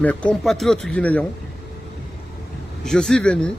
mes compatriotes guinéens, je suis venu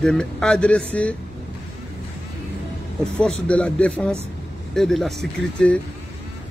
de m'adresser aux forces de la défense et de la sécurité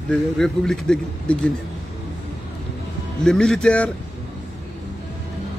de la République de, Guinée. Les militaires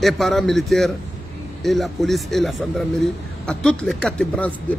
et paramilitaires et la police et la gendarmerie à toutes les quatre branches de,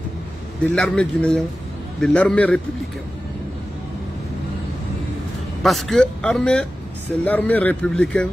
de l'armée guinéenne, de l'armée républicaine. Parce que l'armée, c'est l'armée républicaine.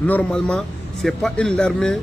Normalement, ce n'est pas une armée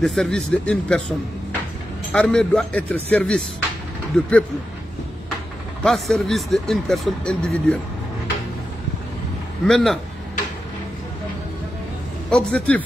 de service d'une personne. L'armée doit être service de peuple, pas service d'une personne individuelle. Maintenant, objectif,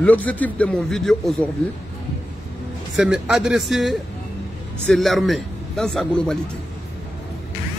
l'objectif de mon vidéo aujourd'hui, c'est m'adresser, c'est l'armée dans sa globalité.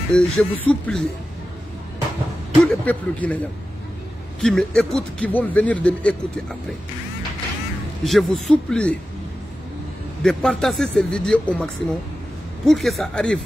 Et je vous supplie, tous les peuples guinéens qui m'écoutent, qui vont venir de m'écouter après, je vous supplie de partager ces vidéos au maximum pour que ça arrive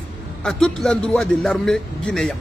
à tout l'endroit de l'armée guinéenne.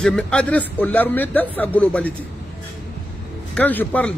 Je m'adresse à l'armée dans sa globalité. Quand je parle,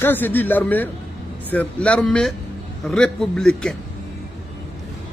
quand je dis l'armée, c'est l'armée républicaine.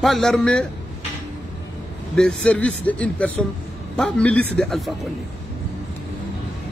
Pas l'armée des services d'une personne, pas milice de Alpha Condé.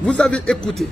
Vous avez écouté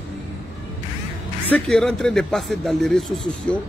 ce qui est en train de passer dans les réseaux sociaux.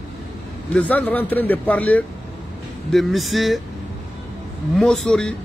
Les gens sont en train de parler de M. Mossori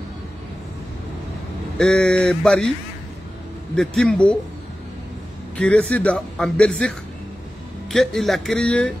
et Barry de Timbo qui réside en Belgique qu'il a créé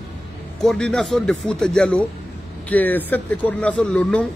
coordination de foot Diallo que cette coordination le nom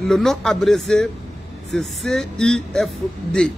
le nom c'est CIFD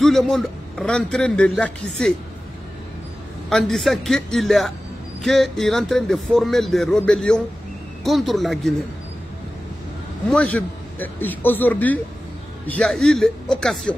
tout le monde rentre de l'acquiser en disant qu'il est, en train de former des rébellions contre la Guinée. Moi, aujourd'hui, j'ai eu l'occasion,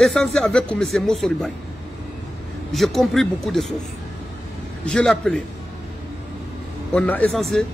essentielle avec M. Mossoribay. J'ai compris beaucoup de choses. Je l'ai appelé. On a essentiel.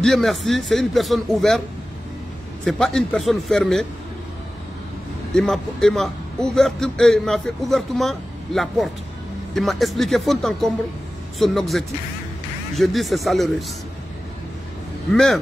Dieu merci, c'est une personne ouverte. Ce n'est pas une personne fermée. Il m'a ouvert, il m'a fait ouvertement la porte. Il m'a expliqué fond en comble son objectif. Je dis c'est ça. Mais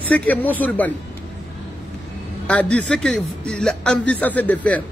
ce que Monsori Bari a dit, ce qu'il a envisagé de faire,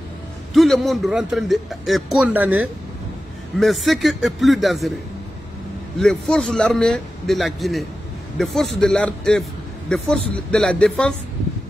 tout le monde est en train de est condamné, mais ce qui est plus dangereux, les forces de l'armée de la Guinée, les forces de, la, des forces de la défense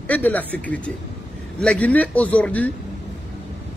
et de la sécurité. La Guinée aujourd'hui,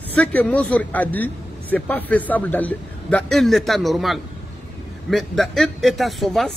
ce que Monsori a dit, ce n'est pas faisable dans, un état normal. Mais dans un état sauvage,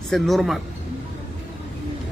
c'est normal.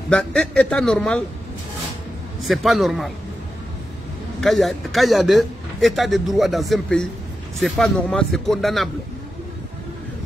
Dans un état normal, c'est pas normal. Quand il y a, a des états de droit dans un pays, c'est pas normal, c'est condamnable.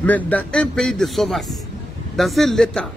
Mais dans un pays de sauvage, dans un état,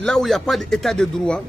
là où il n'y a pas d'état de droit,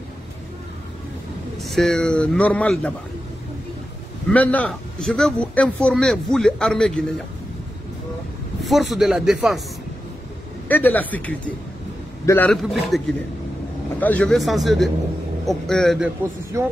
c'est euh, normal là-bas. Maintenant, je vais vous informer, vous les armées guinéennes, forces de la défense et de la sécurité de la République de Guinée. Je vais censer des, euh, des positions.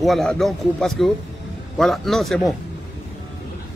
Voilà, donc parce que... Voilà, non, c'est bon.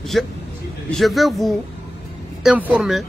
Je vais vous informer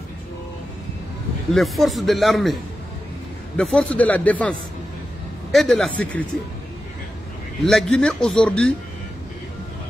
les forces de l'armée, les forces de la défense et de la sécurité. La Guinée aujourd'hui,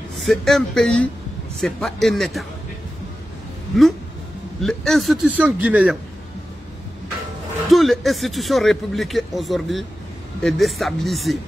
c'est un pays, c'est pas un État. Nous, les institutions guinéennes, toutes les institutions républicaines aujourd'hui est déstabilisées.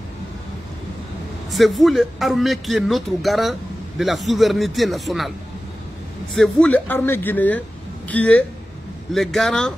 C'est vous l'armée qui est notre garant de la souveraineté nationale. C'est vous l'armée guinéenne qui est le garant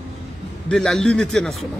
de la l'unité nationale.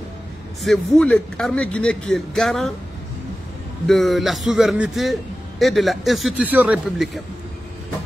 C'est vous l'armée guinéenne qui est le garant de la souveraineté et de l'institution républicaine.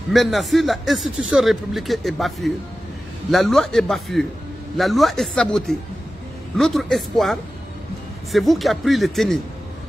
Maintenant, si l'institution républicaine est bafouée, la loi est bafouée, la loi est sabotée, notre espoir, c'est vous qui avez pris le tennis.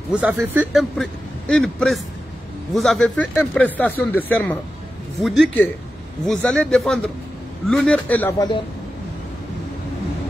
Vous avez fait une prestation de serment. Vous dites que vous allez défendre l'honneur et la valeur,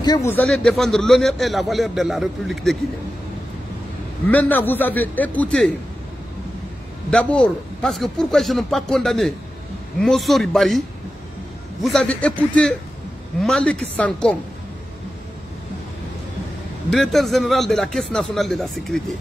que vous allez défendre l'honneur et la valeur de la République de Guinée. Maintenant, vous avez écouté D'abord, parce que pourquoi je n'ai pas condamné Mossori Bari Vous avez écouté Malik Sankon, directeur général de la Caisse nationale de la sécurité.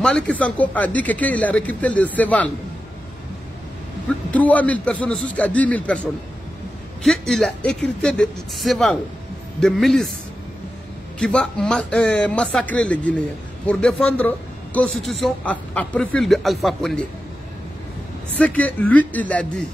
Malik Sankon a dit qu'il a recruté les Céval, 3 000 personnes jusqu'à 10 000 personnes, qu'il a recruté des Céval, de milices, qui va euh, massacrer les Guinéens pour défendre constitution à, profil de Alpha Condé. Ce que lui, il a dit,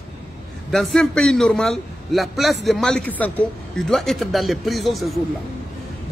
dans un pays normal, la place de Malik Sanko, il doit être dans les prisons ce jour-là.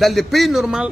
Dans les pays normal,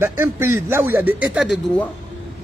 dans un pays là où il y a des états de droit,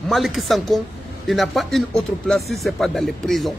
Malik Sanko, il n'a pas une autre place si ce n'est pas dans les prisons.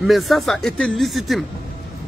Mais ça, ça a été légitime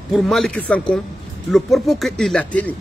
pour Malik Sanko, le propos qu'il a tenu.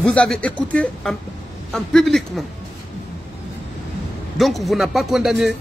Vous avez écouté en. Donc, vous n'avez pas condamné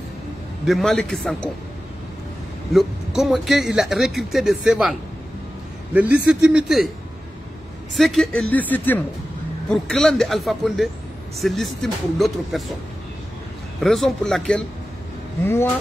de Malik Sanko. Le, comment il a recruté des Céval. La légitimité, ce qui est légitime pour clan de Alpha Condé, c'est légitime pour d'autres personnes. Raison pour laquelle, moi,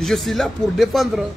je suis là pour défendre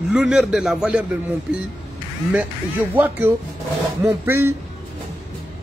l'honneur de la valeur de mon pays. Mais je vois que mon pays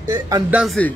est en danger.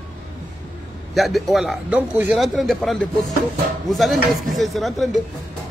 Des, voilà. Donc, je suis en train de prendre des positions. Vous allez m'excuser, je suis en train de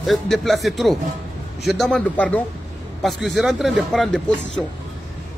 euh, déplacer trop. Je demande pardon parce que je suis en train de prendre des positions.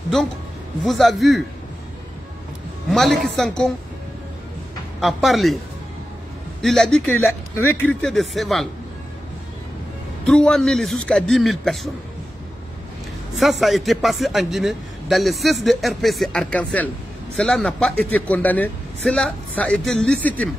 Donc, vous avez vu, Malik Sankon a parlé. Il a dit qu'il a recruté des Céval. 3 000 jusqu'à 10 000 personnes. Ça, ça a été passé en Guinée dans le cesse de RPC Arc-en-Ciel. Cela n'a pas été condamné. Cela, ça a été légitime.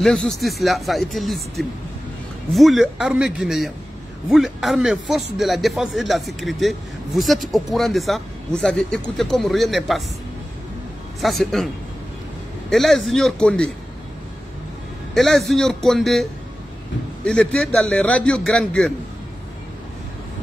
L'injustice là, ça a été légitime. Vous, les armées guinéennes, vous, les armées forces de la défense et de la sécurité, vous êtes au courant de ça. Vous avez écouté comme rien ne passe. Ça, c'est un. Et là, Junior Condé. Et là, Junior Condé, il était dans les radios Grand Gueule.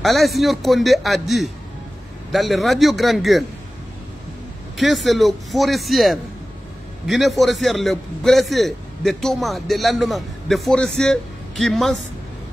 Là, Junior Condé a dit, dans les radios Grand Gueule, que c'est le forestier, Guinée forestière, le blessé de Thomas, de Landement, des forestiers qui mangent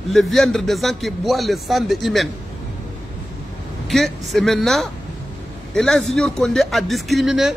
le viande des gens qui boivent le sang de Imen. Que c'est maintenant, et là, Junior Condé a discriminé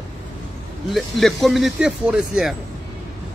les, communautés forestières,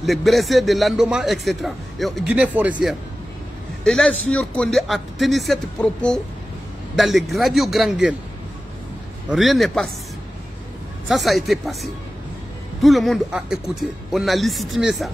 les blessés de Landoma, etc. Et Guinée forestière. Et là, Junior Condé a tenu cette propos dans les radios Grand. Rien ne passe. Ça, ça a été passé. Tout le monde a écouté. On a légitimé ça.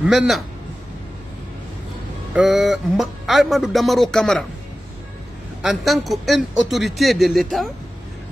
Maintenant, euh, Damaro Kamara, en tant qu'une autorité de l'État,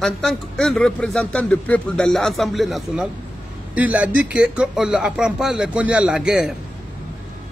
en tant qu'un représentant du peuple dans l'Assemblée nationale, il a dit qu'on ne apprend pas le Konya la guerre.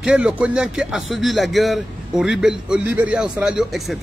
Que le Konya qui a suivi la guerre au, Libéria, au Sierra etc.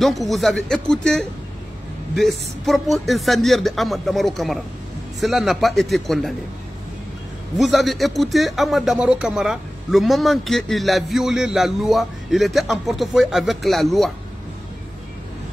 Donc vous avez écouté des propos incendiaires de Ahmad Damaro Kamara. Cela n'a pas été condamné. Vous avez écouté Ahmad Damaro Kamara, le moment qu'il a violé la loi, il était en portefeuille avec la loi.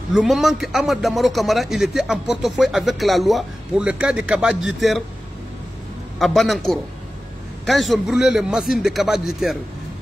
Le moment que Ahmad Damaro Kamara, il était en portefeuille avec la loi pour le cas de Kaba Djiter à Banankoro. Quand ils ont brûlé les machines de Kaba Djiter,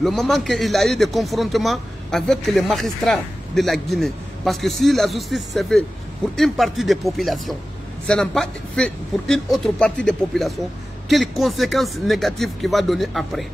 le moment qu'il a eu des confrontements avec les magistrats de la Guinée. Parce que si la justice s'est faite pour une partie des populations, ça n'a pas fait pour une autre partie des populations, quelles conséquences négatives qu'il va donner après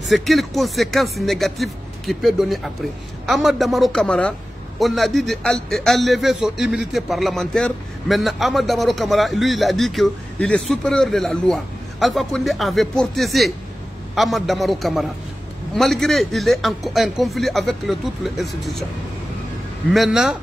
C'est quelles conséquences négatives qu'il peut donner après Ahmad Damaro Kamara, on a dit d'enlever son humilité parlementaire. Maintenant, Ahmad Damaro Kamara, lui, il a dit qu'il est supérieur de la loi. Alpha Condé avait protégé Ahmad Damaro Kamara. Malgré il est en, conflit avec toutes les institutions. Maintenant,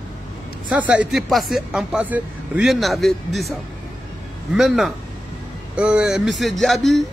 ça, ça a été passé en passé. Rien n'avait dit ça. Maintenant, euh, M. Diaby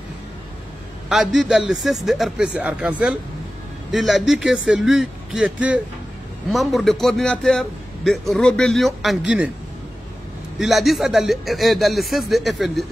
a dit dans le cesse de RPC Arc-en-Ciel, il a dit que c'est lui qui était membre de coordinateur de rébellion en Guinée. Il a dit ça dans le, euh, de FND,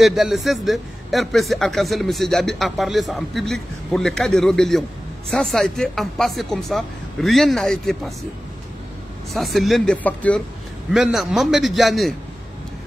euh, dans le cesse de RPC Arc-en-Ciel, M. Diaby a parlé ça en public pour le cas de rébellion. Ça, ça a été en passé comme ça. Rien n'a été passé. Ça, c'est l'un des facteurs. Maintenant, Mohamed Diané,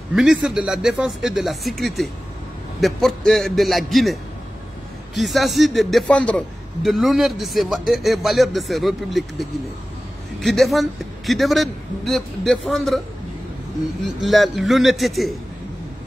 ministre de la Défense et de la Sécurité de, euh, de la Guinée, qui s'agit de défendre de l'honneur ces et, valeurs de ces républiques de Guinée, qui, défendent, qui devraient défendre l'honnêteté,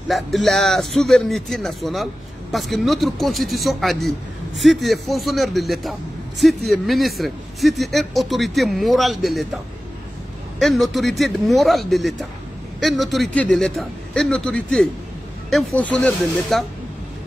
la, souveraineté nationale, parce que notre constitution a dit, si tu es fonctionnaire de l'État, si tu es ministre, si tu es autorité morale de l'État, une autorité morale de l'État, une autorité de l'État, une autorité, un fonctionnaire de l'État,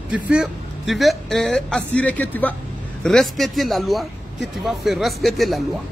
tu, tu veux euh, assurer que tu vas respecter la loi, que tu vas faire respecter la loi.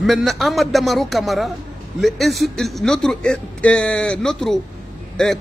Maintenant, Ahmad Damaro Kamara, notre, euh, euh, notre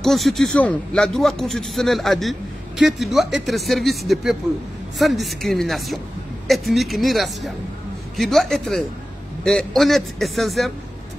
constitution, la droit constitutionnel a dit que tu dois être service du peuple sans discrimination ethnique ni raciale, qui doit être honnête et sincère,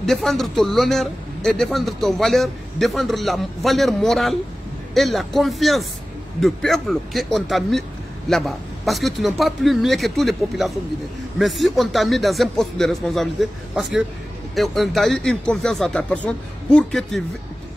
défendre ton honneur et défendre ton valeur, défendre la valeur morale et la confiance du peuple qu'on t'a mis là-bas. Parce que tu n'es pas plus mieux que toutes les populations guinéennes. Mais si on t'a mis dans un poste de responsabilité, parce que on t'a eu une confiance à ta personne pour que tu,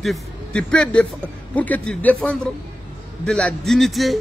tu, tu pour que tu défendes de la dignité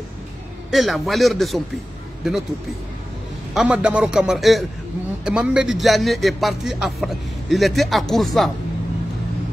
et la valeur de son pays, de notre pays. Ahmad Damaro Kamara, et Mamedi Diané est parti à Il était à Koursa.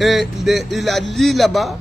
Et il a dit là-bas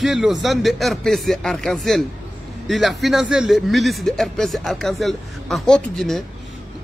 que le ZAN de RPC Arc-en-Ciel, il a financé les milices de RPC Arc-en-Ciel en Haute-Guinée.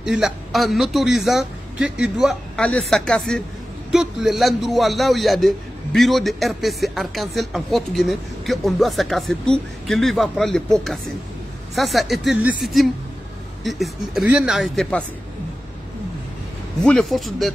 Il a, en autorisant qu'il doit aller s'accasser tous les endroits là où il y a des bureaux de RPC Arc-en-Ciel en Haute-Guinée, qu'on doit s'accasser tout, que lui va prendre les pots cassés. Ça, ça a été légitime rien n'a été passé. Vous, les forces de,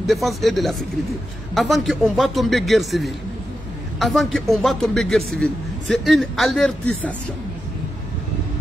défense et de la sécurité, avant qu'on va tomber guerre civile, avant qu'on va tomber guerre civile, c'est une alertisation.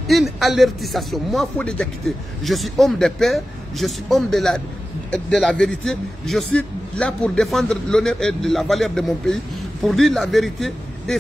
Une alertisation. Moi, il faut déjà quitter. Je suis homme de paix, je suis homme de la, de la vérité, je suis là pour défendre l'honneur et de la valeur de mon pays, pour dire la vérité et,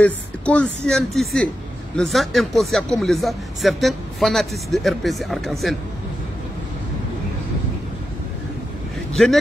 et conscientiser les gens inconscients comme les gens, certains fanatiques de RPC Arc-en-Ciel.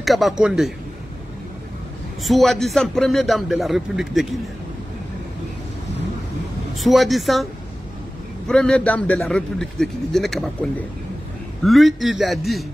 Kabakonde, soi-disant première dame de la République de Guinée, soi-disant première dame de la République de Guinée, Jené Kabakonde, lui, il a dit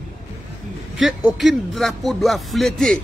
qu'aucun drapeau doit fléter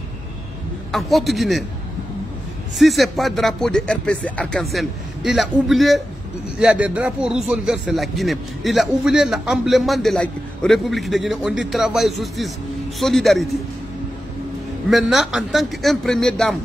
en Haute-Guinée. Si ce n'est pas drapeau de RPC Arc-en-Ciel, il a oublié il y a des drapeaux rouges vers la Guinée. Il a oublié l'emblème de la République de Guinée. On dit travail, justice, solidarité. Maintenant, en tant qu'un premier dame,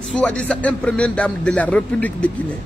soit disant un premier dame de la République de Guinée,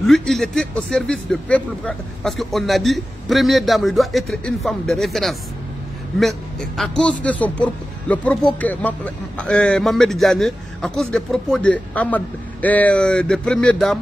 lui, il était au service du peuple parce qu'on a dit, première dame, il doit être une femme de référence. Mais à cause de son propos, le propos que euh, Mohamed à cause des propos de, Ahmad, euh, de première dame,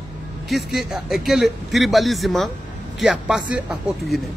qu'est-ce qui, quel tribalisme qui a passé à Haute-Guinée.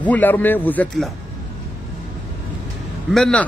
Vous, l'armée, vous êtes là. Maintenant,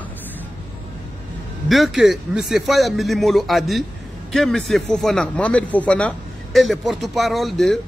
dès que M. Faya Milimolo a dit que M. Fofana, Mohamed Fofana, est le porte-parole de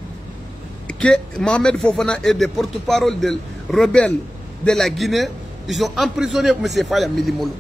que Mohamed Fofana est le porte-parole des rebelles de la Guinée, ils ont emprisonné M. Faya Milimolo.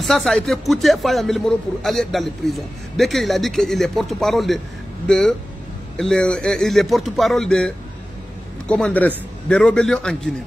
Ça, ça a été coûté à Faya Milimoro pour aller dans les prisons. Dès qu'il a dit qu'il est porte-parole de, de, il est porte-parole de, comment des rébellions en Guinée.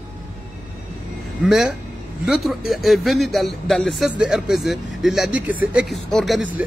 Mais l'autre est venu dans, le cesse de RPC, il a dit que c'est eux qui organisent les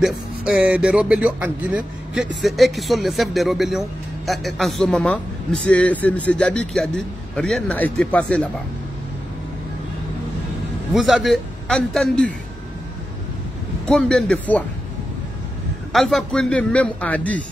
des, euh, rébellions en Guinée, que c'est eux qui sont les chefs des rébellions euh, en ce moment. C'est M. Djabi qui a dit, rien n'a été passé là-bas. Vous avez entendu combien de fois Alpha Condé même a dit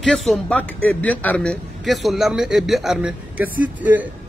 que son bac est bien armé, que son armée est bien armée, que si,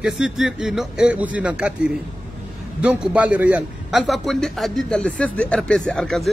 que si tire, il dans qu'à tirer. Donc, balle réel. Alpha Condé a dit dans le cesse de RPC Arkansas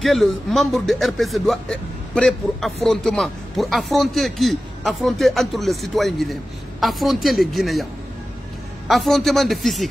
que le membre de RPC doit être prêt pour affrontement. Pour affronter qui? Affronter entre les citoyens guinéens. Affronter les Guinéens. Affrontement de physique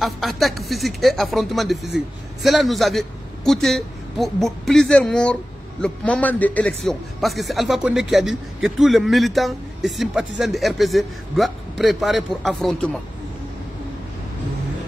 attaque physique et affrontement de physique. Cela nous avait coûté pour, plusieurs morts le moment des élections. Parce que c'est Alpha Condé qui a dit que tous les militants et sympathisants de RPC doivent préparer pour affrontement.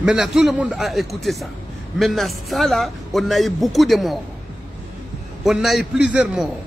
Maintenant, tout le monde a écouté ça. Maintenant, ça là, on a eu beaucoup de morts. On a eu plusieurs morts.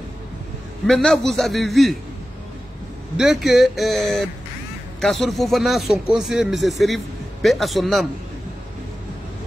Maintenant, vous avez vu, dès que euh, Fofana, son conseiller, M. Serif, paix à son âme,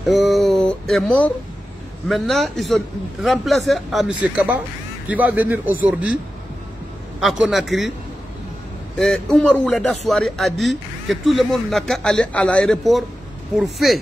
euh, est mort. Maintenant, ils sont remplacés à M. Kaba, qui va venir aujourd'hui à Conakry. Et Oumar Oulada Soari a dit que tout le monde n'a qu'à aller à l'aéroport pour faire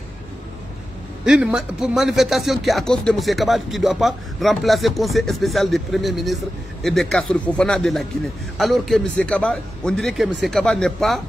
une manifestation qui est à cause de M. Kaba qui ne doit pas remplacer le conseil spécial du Premier ministre et de Castro Fofana de la Guinée. Alors que M. Kaba, on dirait que M. Kaba n'est pas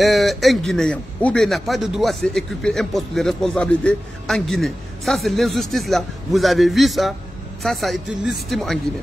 euh, un Guinéen ou bien n'a pas de droit à s'occuper un poste de responsabilité en Guinée. Ça, c'est l'injustice là. Vous avez vu ça. Ça, ça a été légitime en Guinée.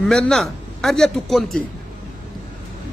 Maintenant, Adiatou Conté,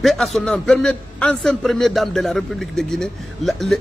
paix à son nom, premier, ancienne première dame de la République de Guinée,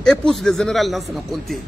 l'épouse du général Lansana Conté,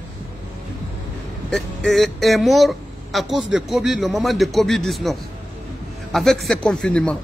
est, est, mort à cause de Covid, le moment de Covid-19, avec ce confinement.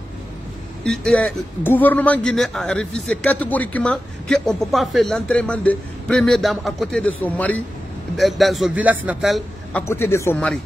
Le gouvernement guinéen a refusé catégoriquement qu'on ne peut pas faire l'entraînement de première dame à côté de son mari, dans son village natal, à côté de son mari.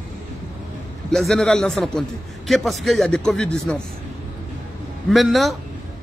Le général Lansana Conté. Que parce qu'il y a des Covid-19. Maintenant,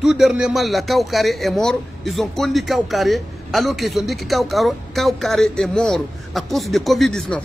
tout dernièrement, la Kaokare est mort. Ils ont conduit Kaokare alors qu'ils ont dit que Kaokare est mort à cause de Covid-19.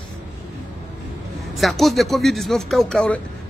C'est à cause de Covid-19 que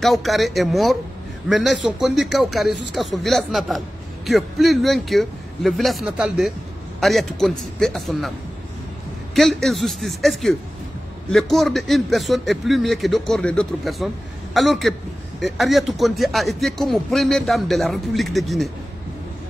Kaokare est mort. Maintenant, ils sont conduits Kaokare jusqu'à son village natal, qui est plus loin que le village natal de Ariatou Conti, paix à son âme. Quelle injustice. Est-ce que le corps d'une personne est plus mieux que le corps d'autres personnes alors que Ariatou Conti a été comme première dame de la République de Guinée?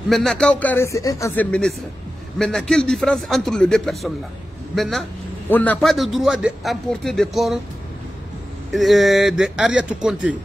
Maintenant, Kaokare, c'est un ancien ministre. Maintenant, quelle différence entre les deux personnes-là Maintenant, on n'a pas de droit d'emporter des corps euh, d'Ariatou Conté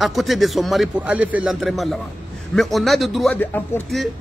à côté de son mari pour aller faire l'entraînement là-bas. Mais on a le droit d'emporter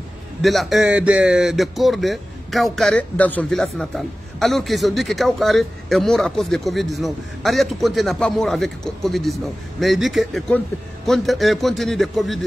de la, euh, de, corps de Kaokare dans son village natal. Alors qu'ils ont dit que Kaokare est mort à cause de Covid-19. Ariatou Conté n'a pas mort avec Covid-19. Mais il dit que compte, euh, compte tenu de, COVID,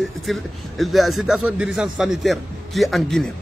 la situation d'urgence sanitaire qui est en Guinée.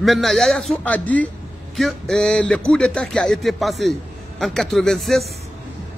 Maintenant, Yaya Sou a dit que euh, le coup d'État qui a été passé en 96,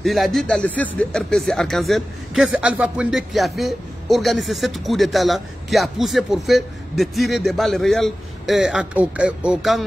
il a dit dans le CES de RPC Arkansas que c'est Alpha Condé qui a fait organiser ce coup d'État-là, qui a poussé pour faire de tirer des balles réelles euh, au, au, camp,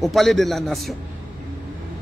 au palais de la nation.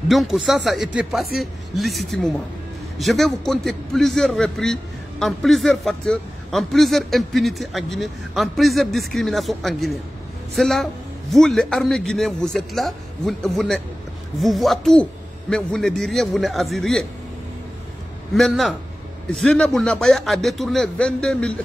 Donc ça, ça a été passé légitimement. Je vais vous compter plusieurs reprises, en plusieurs facteurs, en plusieurs impunités en Guinée, en plusieurs discriminations en Guinée. C'est là, vous les armées guinéennes, vous êtes là, vous, vous, vous voyez tout, mais vous ne dites rien, vous ne rien. Maintenant, Zénabou Nabaya a détourné 22,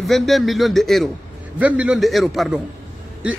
22 millions d'euros. 20 millions d'euros, pardon.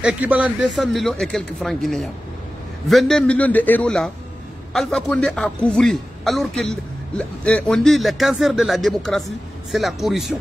Équivalent 200 millions et quelques francs guinéens. 22 millions d'euros là, Alpha Condé a couvert. Alors que on dit le cancer de la démocratie, c'est la corruption.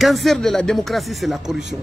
Cancer de la démocratie, c'est la corruption.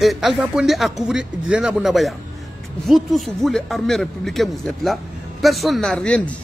Et Alpha Condé a couvert Zénabou Nabaya. Vous tous, vous les armées républicaines, vous êtes là. Personne n'a rien dit.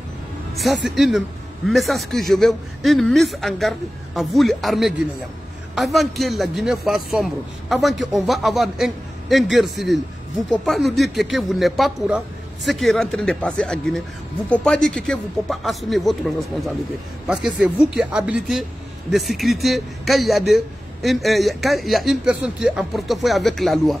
Ça, c'est un message que je veux, une mise en garde à vous, les armées guinéennes. Avant que la Guinée fasse sombre, avant qu'on va avoir une, guerre civile, vous ne pouvez pas nous dire que, vous n'êtes pas courant ce qui est en train de passer en Guinée. Vous ne pouvez pas dire que, vous ne pouvez pas assumer votre responsabilité. Parce que c'est vous qui êtes habilité de sécurité quand il y a une, euh, quand il y a une personne qui est en portefeuille avec la loi.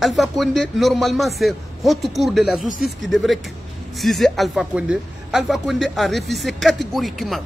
Alpha Condé, normalement, c'est haute cour de la justice qui devrait ciser Alpha Condé. Alpha Condé a refusé catégoriquement.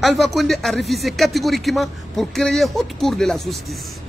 Alpha Condé a refusé catégoriquement pour créer haute cour de la justice.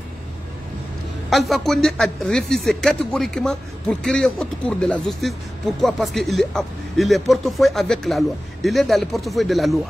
Alpha Condé a refusé catégoriquement pour créer haute cour de la justice. Pourquoi? Parce qu'il est, il est portefeuille avec la loi. Il est dans le portefeuille de la loi.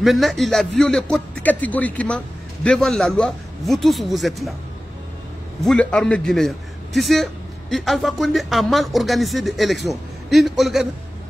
Maintenant, il a violé catégoriquement devant la loi. Vous tous, vous êtes là. Vous, les armées guinéennes. Tu sais, Alpha Condé a mal organisé des élections. Une,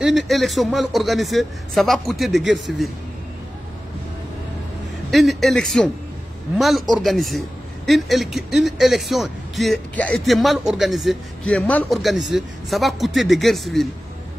une élection mal organisée, ça va coûter des guerres civiles. Une élection mal organisée, une, élection qui, a été mal organisée, qui est mal organisée, ça va coûter des guerres civiles.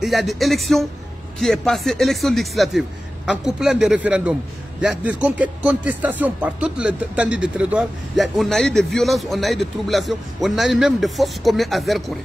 Il y a des élections qui est passées, élections législatives, en couplant des référendums. Il y a des contestations par toutes les tendus de territoire. on a eu des violences, on a eu des troublations, on a eu même des forces communes à Zerkoré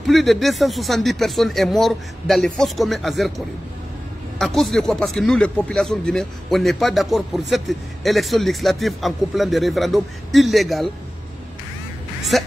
plus de 270 personnes sont mortes dans les fosses communes à Zerkoré. À cause de quoi? Parce que nous, les populations guinéennes, on n'est pas d'accord pour cette élection législative en couplant des référendums illégaux.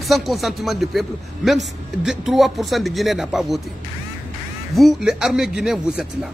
sans consentement du peuple, même 3% de Guinéens n'ont pas voté. Vous, les armées guinéennes, vous êtes là.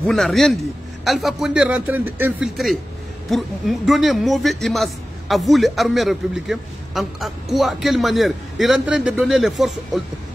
Vous n'avez rien dit. Alpha Condé est en train d'infiltrer pour donner mauvaise image à vous, les armées républicaines. En, quoi, quelle manière Il est en train de donner les forces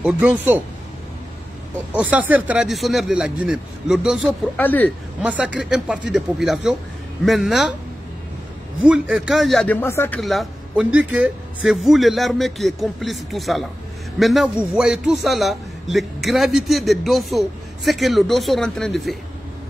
au, Donso, au, au traditionnel de la Guinée. Le Donso pour aller massacrer une partie des populations. Maintenant, vous, quand il y a des massacres là, on dit que c'est vous, l'armée, qui est complice tout ça là. Maintenant, vous voyez tout ça là, les gravités des Donso, c'est que le Donso est en train de faire.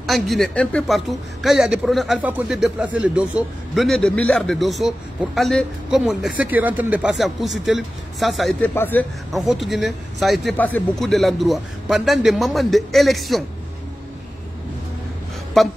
En Guinée, un peu partout, quand il y a des problèmes, Alpha Condé déplacer les Donso, donner des milliards de Donso pour aller, comme on, ce qui est en train de passer en Kousitel, ça, ça a été passé en Haute-Guinée, ça a été passé beaucoup de l'endroit. Pendant des moments d'élection,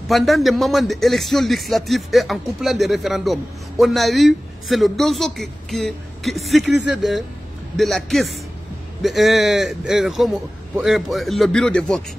pendant des moments d'élections législatives et en couplant des référendums, on a eu, c'est le Donso qui, qui, de, la caisse euh, euh, euh, le bureau de vote.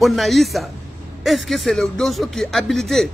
On a eu ça. Est-ce que c'est le Donso qui est habilité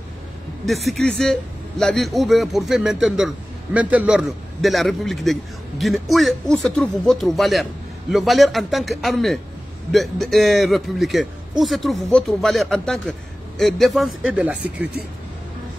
de sécuriser la ville ou pour faire maintenir l'ordre de la République de Guinée? Où, se trouve votre valeur? Le valeur en tant qu'armée de, de, républicaine Où se trouve votre valeur en tant que défense et de la sécurité?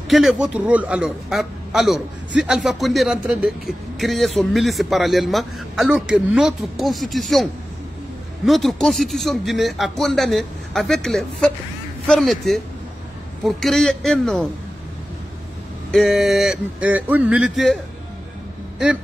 Quel est votre rôle alors? Alors, si Alpha Condé est en train de créer son milice parallèlement, alors que notre constitution, notre constitution guinéenne a condamné avec fermeté pour créer un, euh, euh, militaire,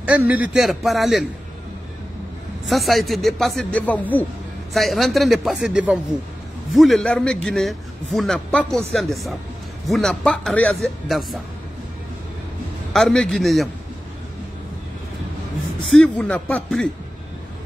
un, militaire parallèle. Ça, ça a été dépassé devant vous. Ça est en train de passer devant vous. Vous, l'armée guinéenne, vous n'avez pas conscience de ça. Vous n'avez pas réagi dans ça armée guinéenne, si vous n'avez pas pris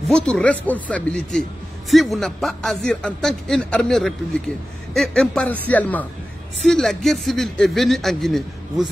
votre responsabilité, si vous n'avez pas agi en tant qu'une armée républicaine et impartialement, si la guerre civile est venue en Guinée, vous,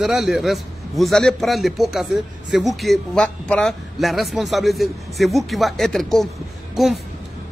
vous allez prendre les pots cassés, c'est vous qui va prendre la responsabilité, c'est vous qui va être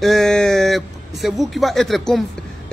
euh, vous qui va être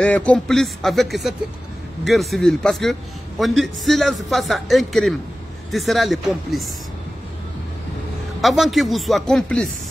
euh, complice avec cette guerre civile. Parce que on dit silence face à un crime tu seras le complice. Avant que vous soyez complice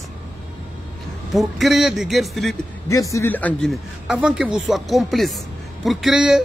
pour créer des guerres, civiles en Guinée, avant que vous soyez complice pour créer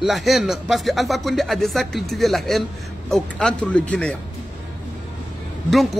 la haine, parce que Alpha Condé a déjà cultivé la haine entre les Guinéens. Donc,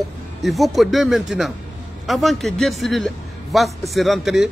il faut que dès maintenant, avant que la guerre civile va se rentrer,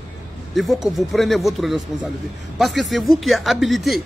il faut que vous preniez votre responsabilité. Parce que c'est vous qui avez habilité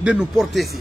de nous porter ici.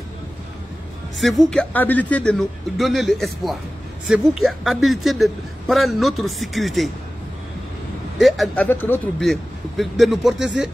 C'est vous qui avez habilité de nous donner l'espoir. C'est vous qui avez habilité de prendre notre sécurité. Et avec notre bien. De nous protéger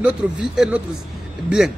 notre vie et notre bien.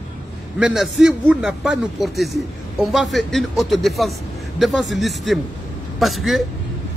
Maintenant, si vous n'avez pas nous protéger, on va faire une autodéfense. Défense légitime. Parce que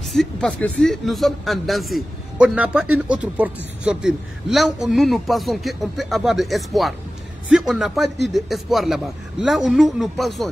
si, parce que si nous sommes en danger, on n'a pas une autre porte sortie. Là où nous nous pensons qu'on peut avoir de l'espoir. Si on n'a pas eu d'espoir là-bas, là où nous nous pensons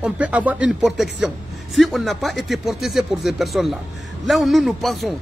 qu'on peut avoir une protection. Si on n'a pas été protégé pour ces personnes-là, là où nous nous pensons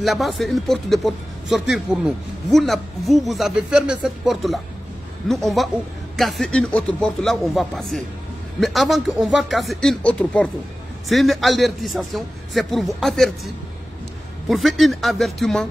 là-bas c'est une porte de sortir pour nous, vous, vous, vous avez fermé cette porte-là. Nous, on va casser une autre porte là où on va passer. Mais avant qu'on va casser une autre porte, c'est une alertisation, c'est pour vous avertir, pour faire un avertissement,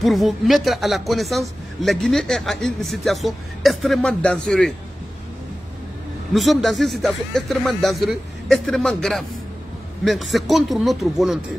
pour vous mettre à la connaissance, la Guinée est à une situation extrêmement dangereuse. Nous sommes dans une situation extrêmement dangereuse, extrêmement grave. Mais c'est contre notre volonté.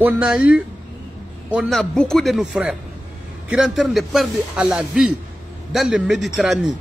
On a eu, on a beaucoup de nos frères qui sont en train de perdre à la vie dans le Méditerranée,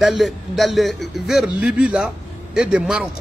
dans le, dans vers Libye là et de Maroc.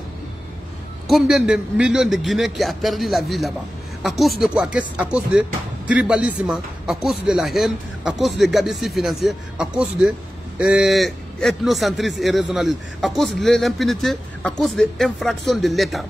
Combien de millions de Guinéens qui ont perdu la vie là-bas? À cause de quoi? À cause de tribalisme, à cause de la haine, à cause de gabegie financier, à cause de... Euh, ethnocentrisme et raisonnalisme, à cause de l'impunité, à cause des infractions de l'État.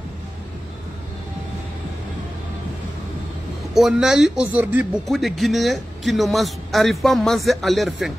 On a eu aujourd'hui beaucoup de Guinéens qui n'arrivent pas à manger à leur faim.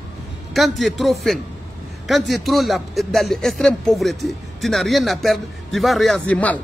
Quand tu es trop faim, quand tu es trop dans l'extrême pauvreté, tu n'as rien à perdre, tu vas réagir mal.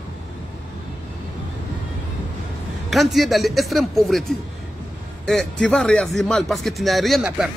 Quand tu es dans l'extrême pauvreté, eh, tu vas réagir mal parce que tu n'as rien à perdre.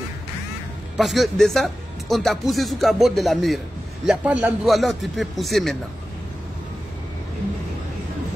Parce que déjà, on t'a poussé sous le bord de la mer. Il n'y a pas l'endroit là où tu peux pousser maintenant.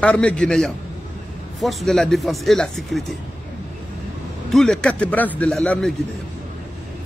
Armée guinéenne. Forces de la défense et la sécurité, tous les quatre branches de l'armée guinéenne,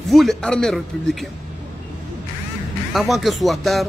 vous les armées républicaines, avant que ce soit tard,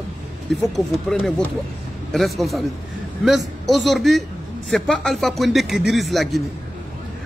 il faut que vous preniez votre responsabilité. Mais aujourd'hui, ce n'est pas Alpha Condé qui dirige la Guinée.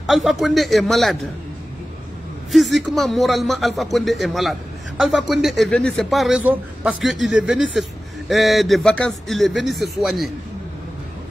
Alpha Condé est malade. Physiquement, moralement, Alpha Condé est malade. Alpha Condé est venu, ce n'est pas raison, parce qu'il est venu euh, des vacances, il est venu se soigner.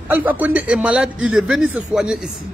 Alpha Condé est malade, il est venu se soigner ici.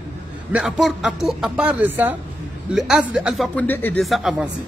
Mais à part, à, part de ça, le as de Alpha Condé est déjà avancé.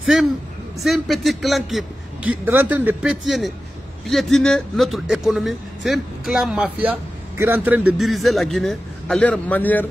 C'est un, petit clan qui, qui est en train de piétiner notre économie. C'est un clan mafia qui est en train de diriger la Guinée à leur manière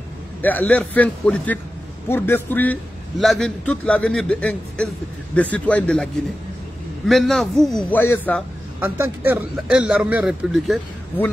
et à leur fin politique pour détruire tout l'avenir des, citoyens de la Guinée. Maintenant, vous, vous voyez ça, en tant qu'armée républicaine, vous,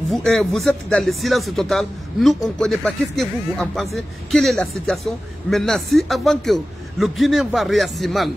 vous, euh, vous, êtes dans le silence total. Nous, on ne connaît pas. Qu'est-ce que vous, vous en pensez? Quelle est la situation? Maintenant, si avant que le Guinéen va réagir mal,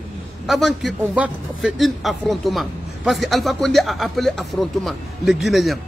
avant qu'on va faire un affrontement, parce qu'Alpha Condé a appelé affrontement les Guinéens.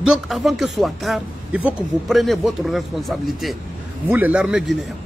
Donc, avant que ce soit tard, il faut que vous preniez votre responsabilité, vous, l'armée guinéenne.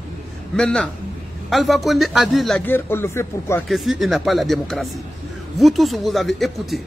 Maintenant, Alpha Condé a dit la guerre, on le fait pourquoi? Que s'il n'a pas la démocratie. Vous tous, vous avez écouté.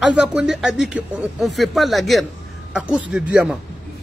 Alpha Condé a dit qu'on ne fait pas la guerre à cause de diamants.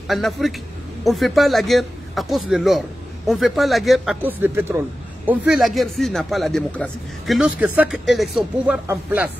En Afrique, on ne fait pas la guerre à cause de l'or. On ne fait pas la guerre à cause du pétrole. On fait la guerre s'il n'a pas la démocratie. Que lorsque chaque élection, pouvoir en place,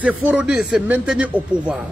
c'est frauder, c'est maintenir au pouvoir.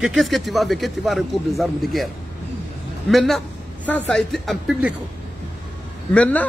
Que qu'est-ce que tu vas avec? Tu vas recourir des armes de guerre. Maintenant, ça, ça a été en public. Maintenant,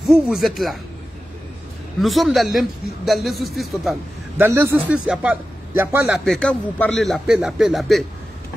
vous, vous êtes là. Nous sommes dans l'injustice totale. Dans l'injustice, il n'y a, pas, a pas la paix. Quand vous parlez la paix, la paix, la paix,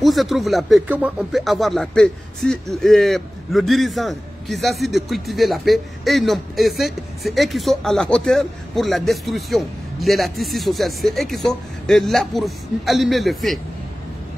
où se trouve la paix? Comment on peut avoir la paix si euh, le dirigeant qui s'assied de cultiver la paix et, et c'est eux qui sont à la hauteur pour la destruction de la tissu sociale. C'est eux qui sont euh, là pour allumer le feu,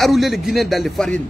rouler les Guinéens dans les farines.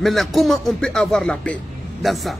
Maintenant, comment on peut avoir la paix dans ça?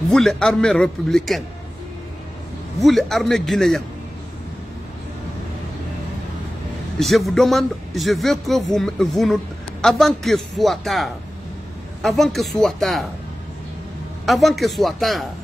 Vous les armées républicaines, vous les armées guinéennes, je vous demande, je veux que vous, vous nous, avant que soit tard, avant que soit tard, avant que soit tard,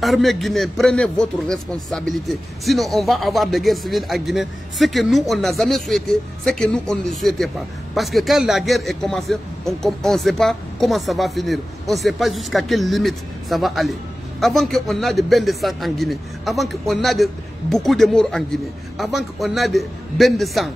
armée guinéenne, prenez votre responsabilité. Sinon, on va avoir des guerres civiles en Guinée. Ce que nous, on n'a jamais souhaité, ce que nous, on ne souhaitait pas. Parce que quand la guerre est commencée, on ne sait pas comment ça va finir. On ne sait pas jusqu'à quelle limite ça va aller. Avant qu'on ait des bains de sang en Guinée, avant qu'on ait de, beaucoup de morts en Guinée, avant qu'on ait des bains de sang,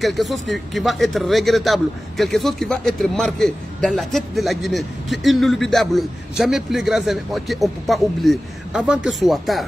quelque chose qui, va être regrettable, quelque chose qui va être marqué dans la tête de la Guinée, qui est inoubliable, jamais plus grand, qu'on ne peut pas oublier. Avant que ce soit tard,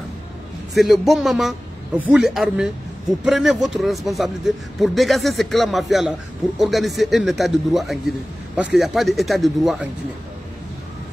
c'est le bon moment, vous les armées, vous prenez votre responsabilité pour dégager ces clans mafia-là, pour organiser un état de droit en Guinée. Parce qu'il n'y a pas d'état de droit en Guinée.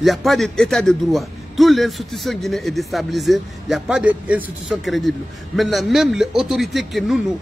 Il n'y a pas d'état de droit. Toute l'institution guinéenne est déstabilisée. Il n'y a pas d'institution crédible. Maintenant, même les autorités que nous, nous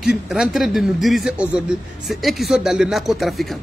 qui train de nous diriger aujourd'hui, c'est eux qui sont dans le narcotrafiquant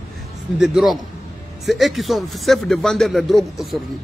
de drogue. C'est eux qui sont chefs de vendeurs de drogue aujourd'hui.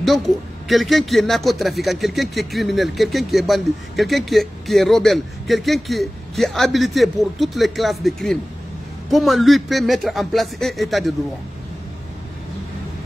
Donc, quelqu'un qui est narcotrafiquant, quelqu'un qui est criminel, quelqu'un qui est bandit, quelqu'un qui est, qui est rebelle, quelqu'un qui qui est habilité pour toutes les classes de crimes, comment lui peut mettre en place un état de droit?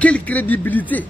Quelle crédibilité?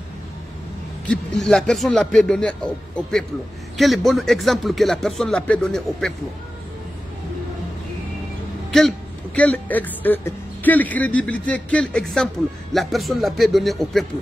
La personne la peut donner au, au peuple Quel bon exemple que la personne la peut donner au peuple? Quelle, euh, quelle, crédibilité, quel exemple la personne la peut donner au peuple?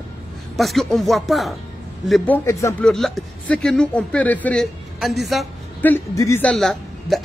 Parce qu'on ne voit pas les bons exemples. Ce que nous, on peut référer en disant, tel dirigeant-là,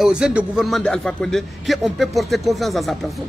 aux jeunes de gouvernement d'Alpha Condé, qu'on peut porter confiance à sa personne.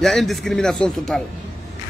Il y a une discrimination totale.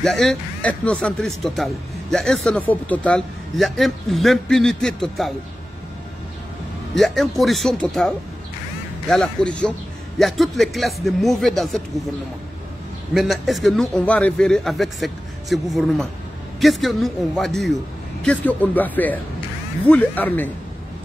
Il y a un ethnocentrisme total. Il y a un xénophobe total. Il y a une impunité totale. Il y a une corruption totale il y a la corruption, il y a toutes les classes de mauvais dans ce gouvernement. Maintenant, est-ce que nous, on va référer avec ce, gouvernement? Qu'est-ce que nous, on va dire? Qu'est-ce qu'on doit faire? Vous, les armées,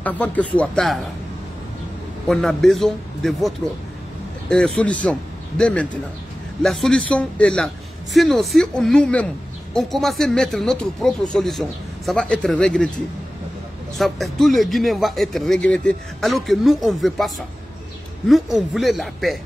avant que ce soit tard, on a besoin de votre euh, solution dès maintenant. La solution est là. Sinon, si nous-mêmes, on commence à mettre notre propre solution, ça va être regretté. tout le Guinéen va être regretté, alors que nous, on ne veut pas ça. Nous, on voulait la paix.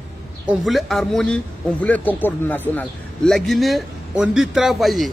On voulait harmonie, on voulait concorde nationale. La Guinée, on dit travailler,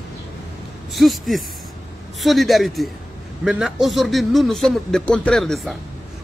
justice, solidarité. Maintenant, aujourd'hui, nous, nous sommes le contraire de ça.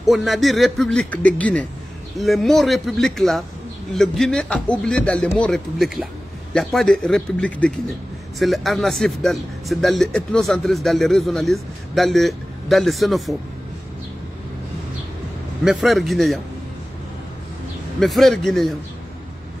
On a dit République de Guinée. Le mot République là, le Guinée a oublié dans le mot République là. Il n'y a pas de République de Guinée. C'est le arnassif, c'est dans le ethnocentrisme, dans le régionalisme, dans le, dans. Mes frères guinéens, mes frères guinéens,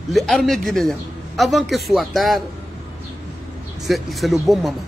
les armées guinéennes, avant que soit tard, c'est le bon moment.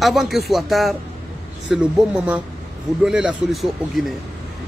Avant que soit tard, c'est le bon moment pour donner la solution aux Guinéens.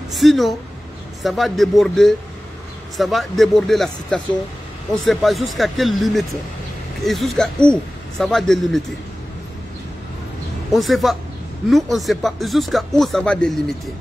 Sinon, ça va déborder, ça va déborder la situation. On ne sait pas jusqu'à quelle limite et jusqu'à où ça va délimiter? On ne sait pas, nous on ne sait pas jusqu'à où ça va délimiter?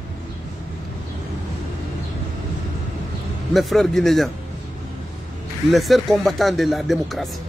Mes frères guinéens, les seuls combattants de la démocratie,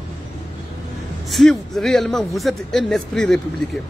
si réellement vous êtes un esprit républicain,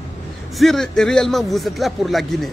si réellement vous êtes là pour la Guinée,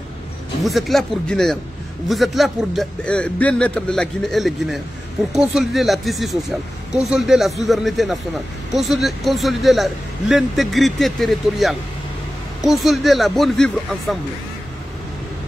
vous êtes là pour Guinéens, vous êtes là pour le bien-être de la Guinée et les Guinéens, pour consolider la tissu sociale, consolider la souveraineté nationale, consolider, l'intégrité territoriale, consolider la bonne vivre ensemble.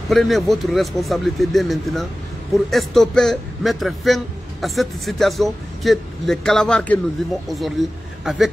Prenez votre responsabilité dès maintenant pour stopper, mettre fin à cette situation qui est le calavare que nous vivons aujourd'hui avec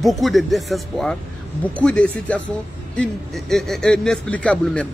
beaucoup de désespoir, beaucoup de situations inexplicables même.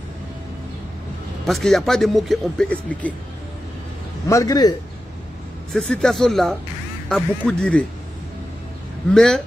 Parce qu'il n'y a pas de mots qu'on peut expliquer. Malgré cette situation-là, a beaucoup duré. Mais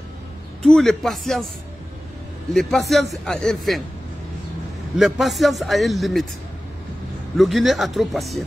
tous les patience, les patience a un fin. Les patience a une limite. Le Guinée a trop patient.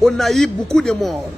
On a eu beaucoup de morts.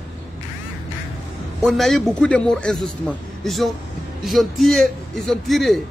On a eu beaucoup de morts injustement. Ils ont, ils ont tiré, ils ont tiré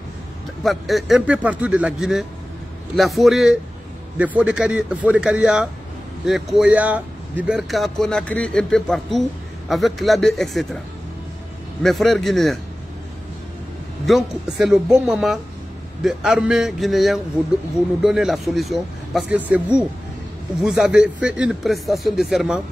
un peu partout de la Guinée. La forêt de Fodekaria, de Koya, d'Iberka, Conakry, un peu partout, avec l'abbé, etc. Mes frères guinéens, donc c'est le bon moment de armée guinéenne, vous, vous nous donnez la solution, parce que c'est vous, vous avez fait une prestation de serment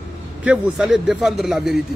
que vous allez défendre la vérité.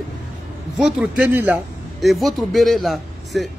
Votre tenue là et votre béret là, c'est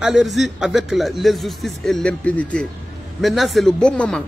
allergie avec l'injustice et l'impunité. Maintenant, c'est le bon moment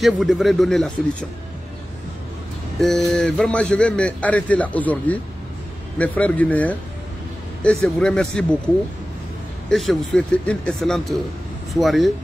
que vous devrez donner la solution. Et vraiment, je vais m'arrêter là aujourd'hui, mes frères guinéens. Et je vous remercie beaucoup. Et je vous souhaite une excellente soirée.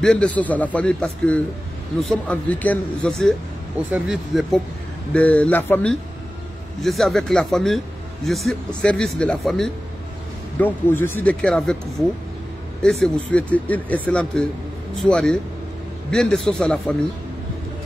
Bien de choses à la famille parce que nous sommes en week-end. Suis au service de la famille. Je suis avec la famille. Je suis au service de la famille. Donc, je suis de cœur avec vous. Et je vous souhaite une excellente soirée. Bien de choses à la famille.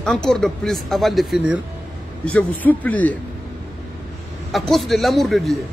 Encore de plus, avant de finir, je vous supplie, à cause de l'amour de Dieu,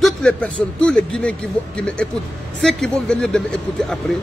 toutes les personnes, tous les Guinéens qui, m'écoutent, ceux qui vont venir de m'écouter après,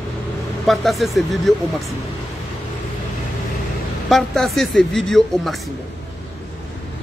partagez ces vidéos au maximum. Partagez ces vidéos au maximum.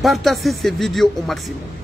Partagez ces vidéos au maximum.